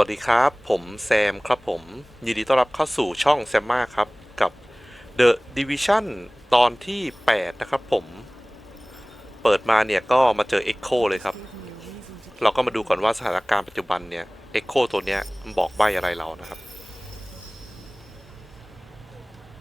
วัสดีครับ ผมแซมครับผม ยินดีต้อนรับเข้าสู่ช่องแซมมาครับ กับ The Division ตอนที่ 8 นะครับผม เปิดมาเนี่ยก็มาเจอ Echo เลยครับ เราก็มาดูก่อนว่าสถานการณ์ปัจจุบันเนี่ย Echo ตัวเนี้ยมันบอกใบอะไรเรานะครับ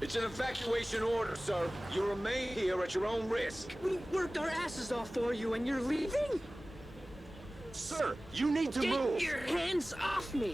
It's an evacuation order, sir. You remain here at your own risk. We worked our asses off for you and you're leaving? Sir, you need to Get move. your hands off me!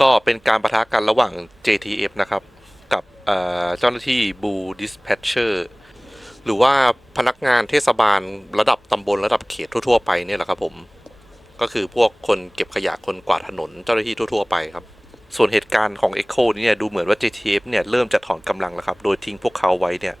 ก็เป็นการประทะกันระหว่าง JTF นะครับ กับเอ่อเจ้าหน้าที่ Blue Dispatcher หรือว่าพนักงานเทศบาลระดับตำบลระดับเขตทั่ว ๆ ไปเนี่ยแหละครับผม ก็คือพวกคนเก็บขยะคนกวาดถนนเจ้าหน้าที่ทั่ว ๆ ไปครับ ส่วนเหตุการณ์ของ Echo เนี่ยดูเหมือนว่า JTF เนี่ยเริ่มจะถอนกำลังแล้วครับ โดยทิ้งพวกเขาไว้เนี่ย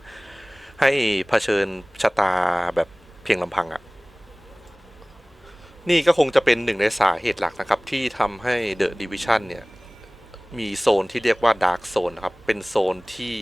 ให้เผชิญชะตาแบบเพียงลำพังอะ่ะ นี่ก็คงจะเป็นหนึ่งในสาเหตุหลักนะครับ ที่ทำให้ The Division เนี่ย มีโซนที่เรียกว่า Dark Zone นะครับ เป็นโซนที่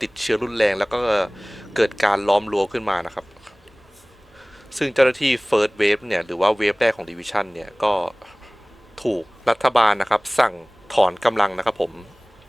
ติดเชื้อรุนแรงแล้วก็เกิดการล้อมรั้วขึ้นมานะครับ ซึ่งเจ้าหน้าที่ First Wave เนี่ย หรือว่าเวฟแรกของ Division เนี่ย ก็ถูกรัฐบาลนะครับ สั่งถอนกำลังนะครับผม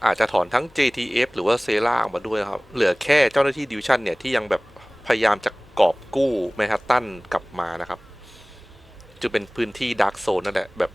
อาจจะถอนทั้ง JTF หรือว่าเซล่าออกมาด้วยนะครับ เหลือแค่เจ้าหน้าที่ Division เนี่ย ที่ยังแบบพยายามจะกอบกู้แมนฮัตตันกลับมานะครับจะเป็นพื้นที่ Dark Zone นั่นแหละ แบบ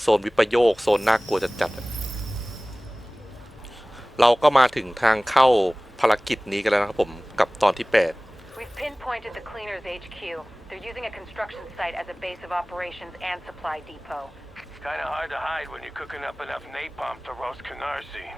โซนวิปโยค โซนน่ากลัวจัดจัดๆเราก็มาถึงทางเข้าภารกิจนี้กันแล้วนะครับผมกับตอนที่ We've pinpointed the Cleaners HQ. They're using a construction site as a base of operations and supply depot. Kinda hard to hide when you're cooking up enough napalm to roast Canarsie.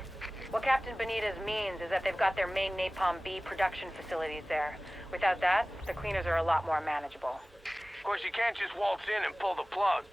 What Captain Benitez means is that they've got their main Napalm B production facilities there. Without that, the Cleaners are a lot more manageable. Of course, you can't just waltz in and pull the plug.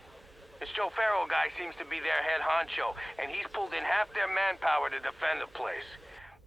This Joe Farrell guy seems to be their head honcho, and he's pulled in half their manpower to defend the place.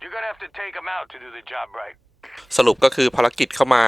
You're gonna have to take him out to do the job right. 8 สรุปก็คือภารกิจเข้ามา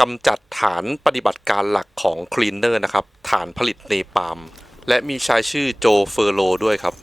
กำจัดฐานปฏิบัติการหลักของคลีนเนอร์นะครับ ฐานผลิตเนปาล์ม และมีชายชื่อโจเฟอร์โลด้วยครับ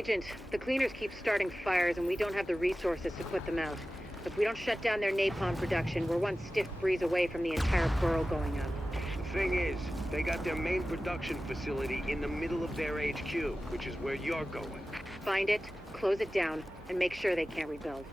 Agent, the Cleaners keep starting fires and we don't have the resources to put them out. If we don't shut down their napalm production, we're one stiff breeze away from the entire borough going up. The thing is, they got their main production facility in the middle of their HQ, which is where you're going. Find it, close it down, and make sure they can't rebuild.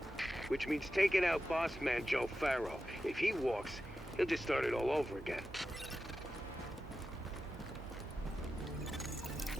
Which means taking out boss man Joe Farrell. If he walks, he'll just start it all over again.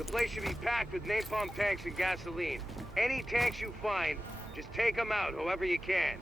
The place should be packed with napalm tanks and gasoline. Any tanks you find, just take them out however you can.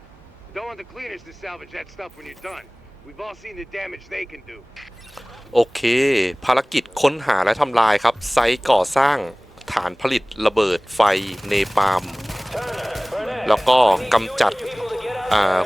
Don't want the cleaners to salvage that stuff when you're done. We've all seen the damage they can do. โอเค ภารกิจค้นหาและทำลายครับ ไซต์ก่อสร้างฐานผลิตระเบิดไฟเนปาล์มแล้วก็กำจัด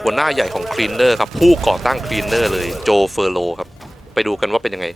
หัวหน้าใหญ่ของคลีนเนอร์ครับ ผู้ก่อตั้งคลีนเนอร์เลยโจเฟอร์โลครับ ไปดูกันว่าเป็นยังไง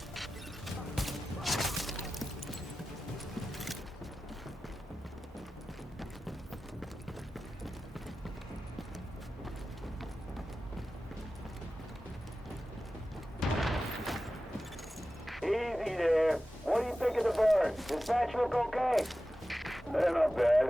Easy there. What do you think of the bird? Dispatch look okay? They're not bad.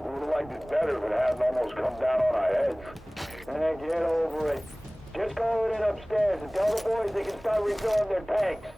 We would have liked it better if it hadn't almost come down on our heads. Eh, get over it. Just go in upstairs and tell the boys they can start refilling their tanks.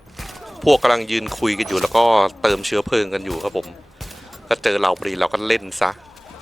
พวกกำลังยืนคุยกันอยู่แล้วก็เติมเชื้อเพลิงกันอยู่ครับผม ก็เจอเราพอดีเราก็เล่นซะ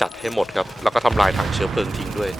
จัดให้หมดครับ แล้วก็ทำลายถังเชื้อเพลิงทิ้งด้วย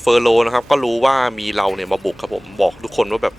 เฟอร์โลนะครับ ก็รู้ว่ามีเราเนี่ยมาบุกครับผมบอกทุกคนว่าแบบ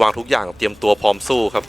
วางทุกอย่างเตรียมตัวพร้อมสู้ครับ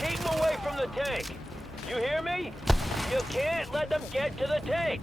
Keep them away from the tank. You hear me? You can't let them get to the tank.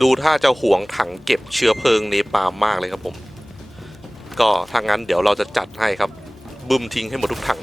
ดูถ้าจะห่วงถังเก็บเชื้อเพลิงเนปาล์มมากเลยครับผม ก็ถ้างั้นเดี๋ยวเราจะจัดให้ครับบึมทิ้งให้หมดทุกถัง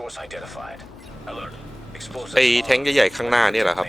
Source identified. Alert. Explosive ไอ้แท้งใหญ่ๆข้างหน้าเนี่ยแหละครับ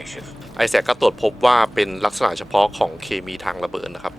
ไอแซกก็ตรวจพบว่าเป็นลักษณะเฉพาะของเคมีทางระเบิดนะครับ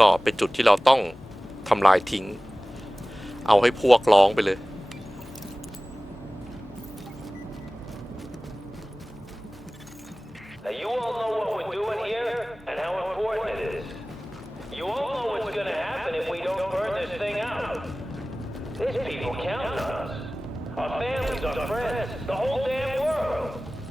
ก็เป็นจุดที่เราต้องทำลายทิ้ง เอาให้พวกร้องไปเลย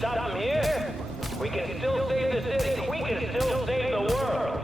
stop them here, we can still save the city, we can still save the world.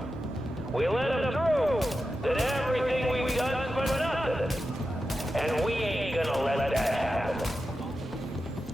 We let them through, then everything we've done's for nothing. And we ain't gonna let that happen.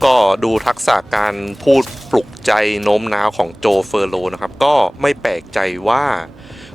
ก็ดูทักษะการพูดปลุกใจโน้มน้าวของโจเฟอร์โลนะครับ ก็ไม่แปลกใจว่า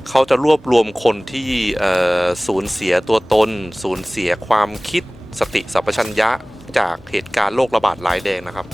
เขาจะรวบรวมคนที่เอ่อสูญเสียตัวตน สูญเสียความคิดสติสัมปชัญญะจากเหตุการณ์โรคระบาดร้ายแรงนะครับ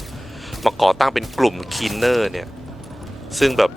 มาก่อตั้งเป็นกลุ่มคีนเนอร์เนี่ย ซึ่งแบบ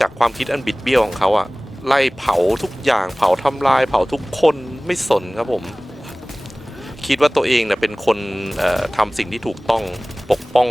จากความคิดอันบิดเบี้ยวของเขาอะไล่เผาทุกอย่างเผาทำลาย เผาทุกคนไม่สนครับผม คิดว่าตัวเองเนี่ยเป็นคนทำสิ่งที่ถูกต้องปกป้อง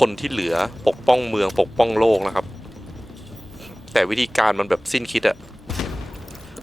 คนที่เหลือปกป้องเมืองปกป้องโลกนะครับ แต่วิธีการมันแบบสิ้นคิดอะ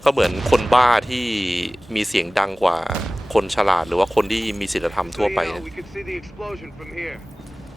ก็เหมือนคนบ้าที่มีเสียงดังกว่าคนฉลาดหรือว่าคนที่มีศีลธรรมทั่วไปนะ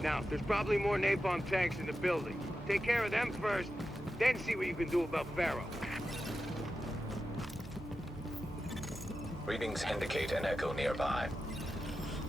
know, we can see the explosion from here. Now, there's probably more napalm tanks in the building. Take care of them first, then see what you can do about Pharaoh. Readings indicate an echo nearby.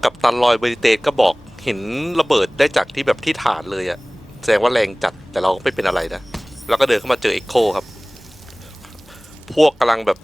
กับตันลอยเบริเตสก็บอกเห็นระเบิดได้จากที่แบบที่ฐานเลยอะแสดงว่าแรงจัดแต่เราก็ไม่เป็นอะไรนะ แล้วก็เดินเข้ามาเจอเอ็กโคครับ พวกกำลังแบบ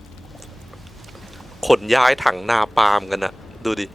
ขนย้ายถังนาปาล์มกันอะดูดิ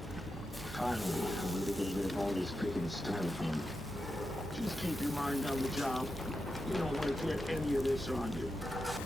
Finally,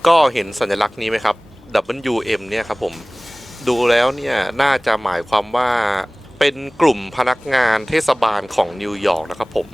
ก็เห็นสัญลักษณ์นี้ไหมครับ WM เนี่ยครับผมดูแล้วเนี่ยน่าจะหมายความว่าเป็นกลุ่มพนักงานเทศบาลของนิวยอร์กนะครับผม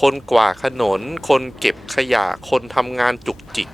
คนกวาดถนน คนเก็บขยะ คนทำงานจุกจิก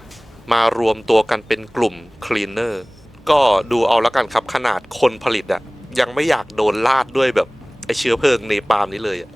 มารวมตัวกันเป็นกลุ่มคลีนเนอร์ก็ดูเอาล้วกันครับขนาดคนผลิตอะยังไม่อยากโดนลาดด้วยแบบไอเชื้อเพลิงในปาล์มนี้เลยอะ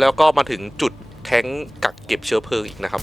แล้วก็มาถึงจุด แท้งกักเก็บเชื้อเพลิงอีกนะครับ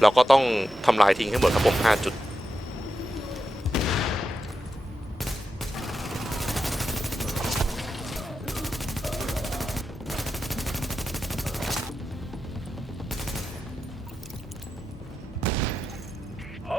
เราก็ต้องทำลายทิ้งให้หมดครับผม5จุด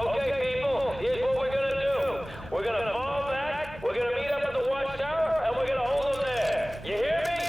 Okay, people, here's what we're gonna do. We're gonna fall back, we're gonna meet up at the watchtower, and we're gonna hold them there. You hear me?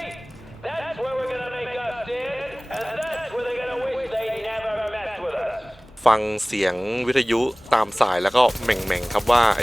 That's where we're gonna make us stand, and that's where they're gonna wish they never messed with us. ฟังเสียงวิทยุตามสายแล้วก็แหม่งๆครับว่าไอ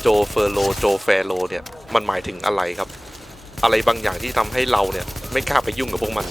โจเฟอร์โลโจแฟโลเนี่ยมันหมายถึงอะไรครับ อะไรบางอย่างที่ทำให้เราเนี่ยไม่กล้าไปยุ่งกับพวกมัน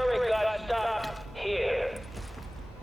To make sure it got stopped here.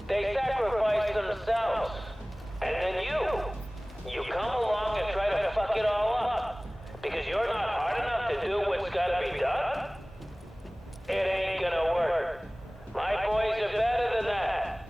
They sacrificed themselves. And then you, you come along and try to fuck it all up. Because you're not hard enough to do what's gotta be done? It ain't gonna work. My boys are better than that.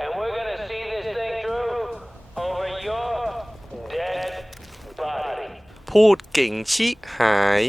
And we're gonna see this thing through over your dead body. พูดเก่งชิหาย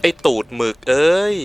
ไอตูดหมึกเอ้ย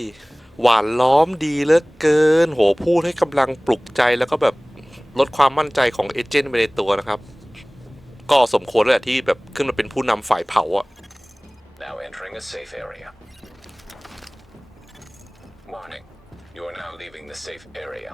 หวานล้อมดีเหลือเกิน โหพูดให้กำลังปลุกใจแล้วก็แบบลดความมั่นใจของเอเจนต์ไปในตัวนะครับ ก็สมควรแล้วแหละที่แบบขึ้นมาเป็นผู้นำฝ่ายเผาอะ Now entering a safe area. Warning. You are now leaving the safe area.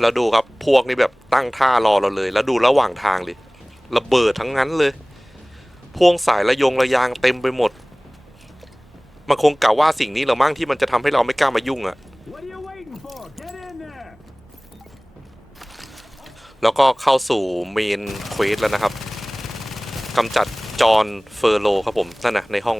แล้วดูครับพวกนี้แบบตั้งท่ารอเราเลย แล้วดูระหว่างทางเลยระเบิดทั้งนั้นเลย พวงสายระยงระยางเต็มไปหมด มันคงกล่าวว่าสิ่งนี้เรือมั่งที่มันจะทำให้เราไม่กล้ามายุ่งอะแล้วก็เข้าสู่เมนเควสแล้วนะครับกำจัดจอห์นเฟอร์โลครับผมนั่นนะในห้อง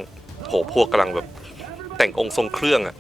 โหพวกกำลังแบบแต่งองค์ทรงเครื่องอะ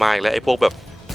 มาอีกแล้วไอ้พวกแบบ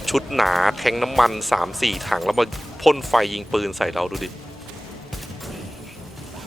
ชุดหนาแทงน้ำมัน3-4ถังแล้วมาพ่นไฟยิงปืนใส่เราดูดิ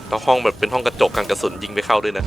แล้วห้องแบบเป็นห้องกระจกกันกระสุนยิงไปเข้าด้วยนะ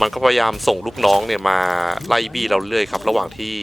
มันก็พยายามส่งลูกน้องเนี่ยมาไล่บี้เราเรื่อยครับระหว่างที่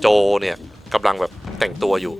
โจเนี่ยกำลังแบบแต่งตัวอยู่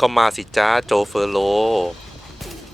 ก็มาสิจ้าโจเฟอร์โล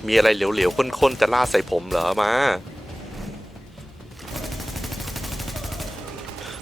มีอะไรเหลวๆข้นๆ จะล่าใส่ผมเหรอมา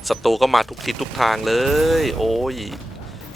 ศัตรูก็มาทุกทิศทุกทางเลย โอ้ย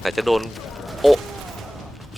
ไหนจะโดน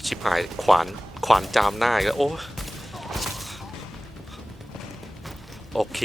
ชิบหายขวานขวานจามหน้าอีกแล้วโอ้โอเค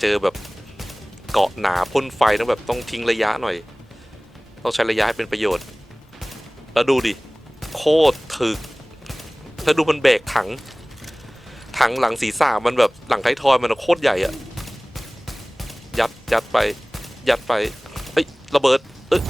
เจอแบบเกาะหนาพ่นไฟต้องแบบต้องทิ้งระยะหน่อย ต้องใช้ระยะให้เป็นประโยชน์ แล้วดูดิ โคตรถึก แล้วดูมันแบกถัง ถังหลังศีรษะมันแบบหลังไทยทอยมันโคตรใหญ่อะยัดยัดไป ยัดไปเอ้ย ระเบิด เอ้ย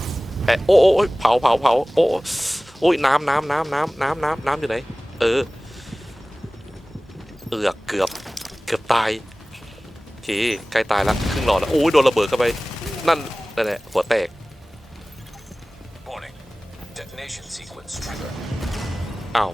แอะโอ้โอ้เผาเผาเผาโอ้ โอ้ยน้ำน้ำน้ำน้ำน้ำน้ำน้ำอยู่ไหน เออ เอือกเกือบเกือบตายโอเคใกล้ตายแล้วครึ่งหลอดแล้วโอ้ยโดนระเบิดเข้าไป นั่นนั่นแหละหัวแตก Warning. Detonation sequence trigger. อ้าว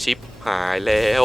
ชิปหายแล้ว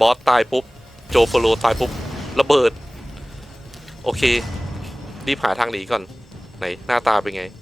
บอสตายปุ๊บ โจโฟโลตายปุ๊บ ระเบิด โอเค รีบหาทางหนีก่อน ไหน หน้าตาเป็นไงโอ้โ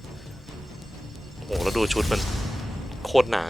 หแล้วดูชุดมันโคตรหนา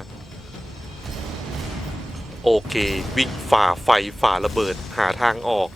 โอเค วิ่งฝ่าไฟฝ่าระเบิดหาทางออก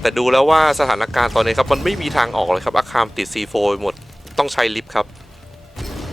แต่ดูแล้วว่าสถานการณ์ตอนนี้ครับ มันไม่มีทางออกเลยครับ อาคารติด C4 ไปหมดต้องใช้ลิฟต์ครับ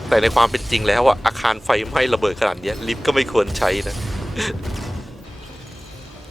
แต่ในความเป็นจริงแล้วอะอาคารไฟไหม้ระเบิดขนาดเนี้ยลิฟต์ก็ไม่ควรใช้นะ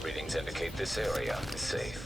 Readings indicate this area is safe.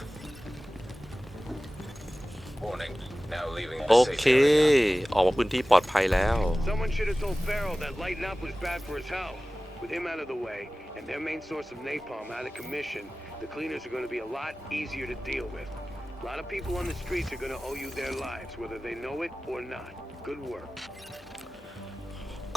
Warning. Now leaving โอ the เค safe area. ออกมาพื้นที่ปลอดภัยแล้ว Someone should have told Farrell that lighting up was bad for his health. With him out of the way, and their main source of napalm out of commission, the cleaners are going to be a lot easier to deal with. A lot of people on the streets are going to owe you their lives, whether they know it or not. Good work.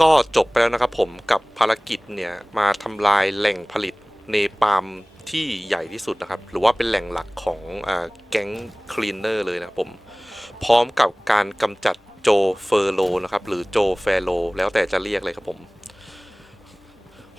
ก็จบไปแล้วนะครับผมกับภารกิจเนี่ยมาทำลายแหล่งผลิตเนปาล์มที่ใหญ่ที่สุดนะครับ หรือว่าเป็นแหล่งหลักของอาแก๊งคลีนเนอร์เลยนะครับผม พร้อมกับการกำจัดโจเฟอร์โลนะครับหรือโจแฟโลแล้วแต่จะเรียกเลยครับผม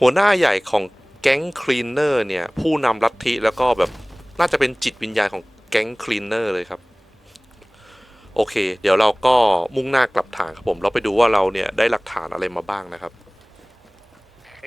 หัวหน้าใหญ่ของแก๊งคลีนเนอร์เนี่ย ผู้นำลัทธิแล้วก็แบบน่าจะเป็นจิตวิญญาณของแก๊งคลีนเนอร์เลยครับ โอเค เดี๋ยวเราก็มุ่งหน้ากลับฐานครับผม เราไปดูว่าเราเนี่ย ได้หลักฐานอะไรมาบ้างนะครับ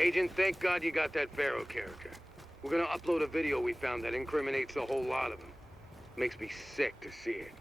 Agent, thank God you got that Farrell character. We're going to upload a video we found that incriminates a whole lot of them. Makes me sick to see it.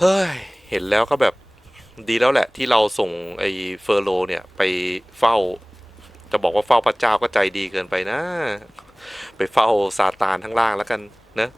เฮ้ย เห็นแล้วก็แบบดีแล้วแหละ ที่เราส่งไอ้เฟอร์โลเนี่ยไปเฝ้า จะบอกว่าเฝ้าพระเจ้าก็ใจดีเกินไปนะ ไปเฝ้าซาตานทั้งล่างแล้วกันนะ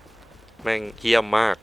แม่งเยี่ยมมาก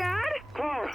Dad? Clara,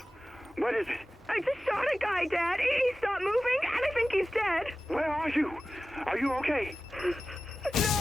what is it? I just shot a guy, Dad. He he stopped moving, and I think he's dead. Where are you? Are you okay? No!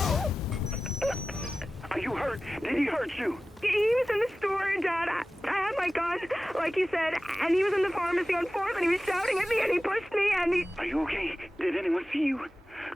Are you hurt? Did he hurt you? He he was in the store, Dad. I, I had my gun, like you said, and he was in the pharmacy on 4th, and he was shouting at me, and he pushed me, and he... Are you okay? Did anyone see you?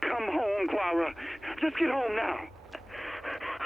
Come home, Clara. Just get home now.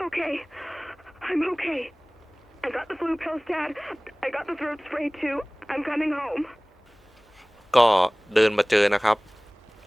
Okay. I'm okay. I got the flu pills, Dad. I got the throat spray, too. I'm coming home. ก็เดินมาเจอนะครับ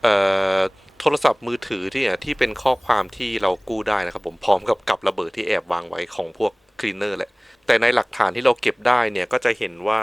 เอ่อโทรศัพท์มือถือที่เนี่ยที่เป็นข้อความที่เรากู้ได้นะครับผมพร้อมกับกับระเบิดที่แอบวางไว้ของพวก คลีนเนอร์แหละ แต่ในหลักฐานที่เราเก็บได้เนี่ยก็จะเห็นว่า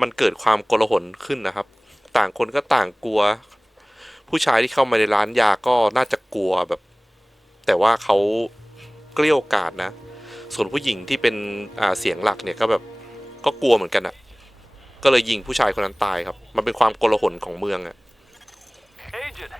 มันเกิดความโกลาหลขึ้นนะครับ ต่างคนก็ต่างกลัว ผู้ชายที่เข้ามาในร้านยาก็น่าจะกลัวแบบ แต่ว่าเขาเกลี้ยวกล่อมนะ ส่วนผู้หญิงที่เป็นอ่าเสียงหลักเนี่ยก็แบบก็กลัวเหมือนกันอะก็เลยยิงผู้ชายคนนั้นตายครับ มันเป็นความโกลาหลของเมืองอะ Agent,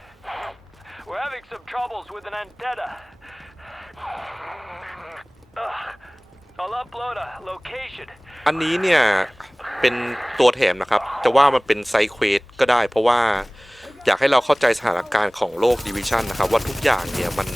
we're having some troubles with an antenna. Ugh. อันนี้เนี่ย เป็นตัวแถมนะครับ จะว่ามันเป็นไซเควสก็ได้ เพราะว่าอยากให้เราเข้าใจสถานการณ์ของโลกดิวิชันนะครับ ว่าทุกอย่างเนี่ยมัน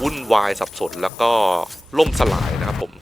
วุ่นวายสับสนแล้วก็ล่มสลายนะครับผม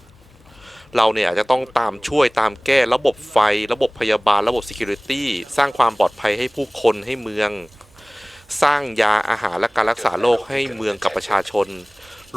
เราเนี่ยอาจจะต้องตามช่วยตามแก้ระบบไฟ ระบบพยาบาลระบบ Security สร้างความปลอดภัยให้ผู้คนให้เมือง สร้างยาอาหารและการรักษาโรคให้เมืองกับประชาชน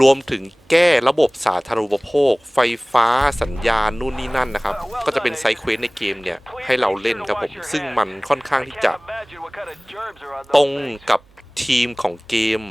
รวมถึงแก้ระบบสาธารณูปโภค ไฟฟ้าสัญญาณนู่นนี่นั่นนะครับ ก็จะเป็นไซเควสในเกมเนี่ย ให้เราเล่นครับผม ซึ่งมันค่อนข้าง I ที่จะ can't imagine what kind of germs are on ตร those ง things. กับทีมของเกม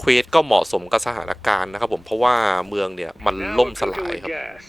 เควสก็เหมาะสมกับสถานการณ์นะครับผมเพราะว่าเมืองเนี่ย มัน Now ล่ม we're ส cooking ลาย with ครับ gas.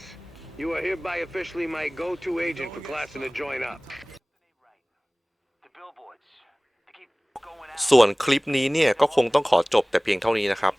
You are hereby officially my go-to agent for classing to join up. The billboards. They keep going out. ส่วนคลิปนี้เนี่ยก็คงต้องขอจบแต่เพียงเท่านี้นะครับ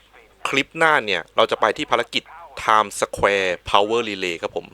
คลิปหน้าเนี่ย เราจะไปที่ภารกิจ Time Square Power Relay ครับผม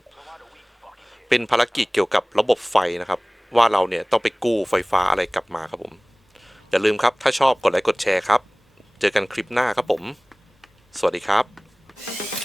เป็นภารกิจเกี่ยวกับระบบไฟนะครับ ว่าเราเนี่ยต้องไปกู้ไฟฟ้าอะไรกลับมาครับผม อย่าลืมครับ ถ้าชอบกดไลค์กดแชร์ครับ เจอกันคลิปหน้าครับผม สวัสดีครับ